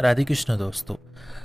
राधे कृष्ण दोस्तों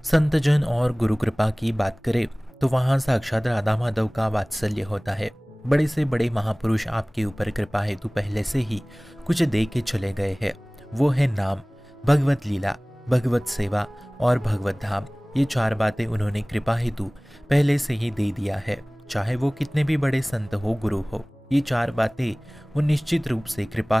संत जन और गुरु कृपा की बात करें तो वहाँ साक्षात राधा माधव का वात्सल्य होता है। बड़े से बड़े महापुरुष आपके ऊपर कृपा हेतु पहले से ही कुछ दे के चले गए हैं। वो है नाम, भगवत लीला, भगवत सेवा और भगवत धाम। ये चार बातें उन्होंने कृपा हेतु पहले से ही दे दिया है। चाहे वो कितने भी बड़े संत हो, गुरु हो, ये चार बातें वो निश्चित रूप से कृपा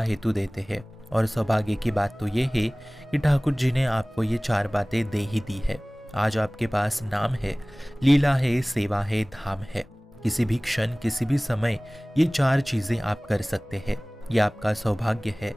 हेतु देते हैं। और सौभाग्य की बात तो ये है कि ठाकुर जी ने आपको ये चार बातें दे ही दी है। आज आपके पास नाम है, लीला है, सेवा है, धाम है। किसी भी क्षण, किसी भी समय ये चार चीज़ें आप कर सकते हैं। ये आपका सौभाग्य है।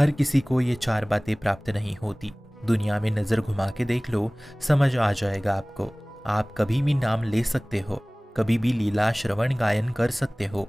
हर किसी को ये चार बातें प्राप्त नहीं होती। दुनिया में नज़र घुमा के देख लो, समझ आ जाएगा आपको। आप कभी भी नाम ले सकते हो, कभी भी लीला श्रवण गायन कर सकते हो,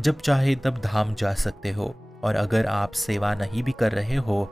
जब चाहे तब धाम जा सकते हो। और अगर आप सेवा नहीं भी कर रहे हो,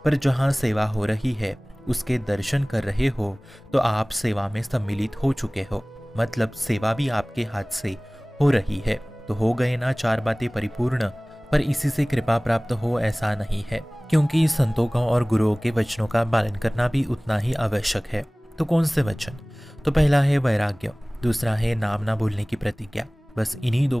पर जहाँ सेवा हो रही है, उसके दर्शन कर रहे हो तो आप सेवा में सम्मिलित हो चुके हो। मतलब सेवा भी आपके हाथ से हो रही है। तो हो गए ना चार बातें परिपूर्ण, पर इसी से कृपा प्राप्त हो ऐसा नहीं है, क्योंकि संतों का और गुरुओं के वचनों का पालन करना भी उतना ही आवश्यक है। तो कौन से वचन? तो पहला है वैराग्य, दूसरा है नाम ना भूलने की प्रतिज्ञा। बस इन्हीं दो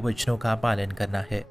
वचनों का पालन करना है।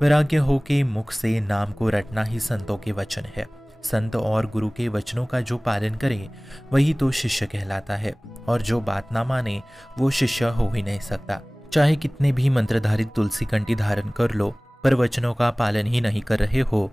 वैराग्य हो के मुख से नाम को रटना ही संतों के वचन है। संत और गुरु के वचनों का जो पालन करे, वही तो शिष्य कहलाता है, और जो बात ना माने, वो शिष्य हो ही नहीं सकता। चाहे कितने भी मंत्रधारित तुलसी कंटी धारण कर लो, पर वचनों का पालन ही नहीं कर रहे हो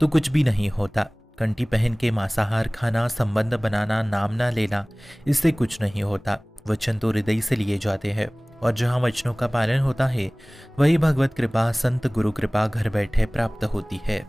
तो कुछ भी नहीं होता। कंटी पहन के मांसाहार खाना, संबंध बनाना, नाम ना लेना, इससे कुछ नहीं होता। वचन तो हृदय से लिए जाते हैं। और जहाँ वचनों का पालन होता है, वही भगवत कृपा, संत गुरु कृपा घर बैठे प्राप्त होती है।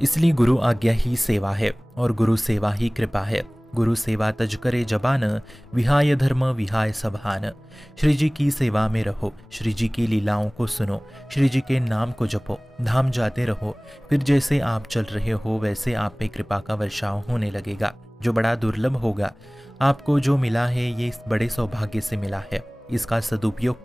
इसलिए गुरु आज्ञा ही सेवा है और गुरु सेवा ही कृपा है। गुरु सेवा तज करे जबान, विहाय धर्म, विहाय सभान। श्री जी की सेवा में रहो, श्री जी की लीलाओं को सुनो, श्री जी के नाम को जपो, धाम जाते रहो। फिर जैसे आप चल रहे हो, वैसे आप पे कृपा का वर्षाव होने लगेगा। जो बड़ा दुर्लभ होगा, आपको जो मिला है, ये बड़े सौभाग्य से मिला है। इसका सदुपयोग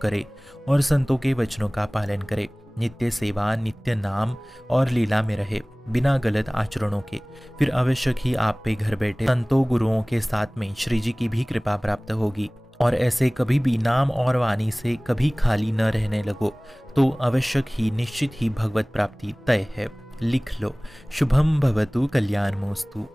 करे और संतों के वचनों का पालन करे। नित्य सेवा, नित्य नाम और लीला में रहे बिना गलत आचरणों के। फिर आवश्यक ही आप पे घर बैठे संतों गुरुओं के साथ में श्री जी की भी कृपा प्राप्त होगी। और ऐसे कभी भी नाम और वाणी से कभी खाली न रहने लगो तो आवश्यक ही निश्चित ही भगवत प्राप्ति तय है। लिख लो। शुभम भवतु कल्याण मोस्तु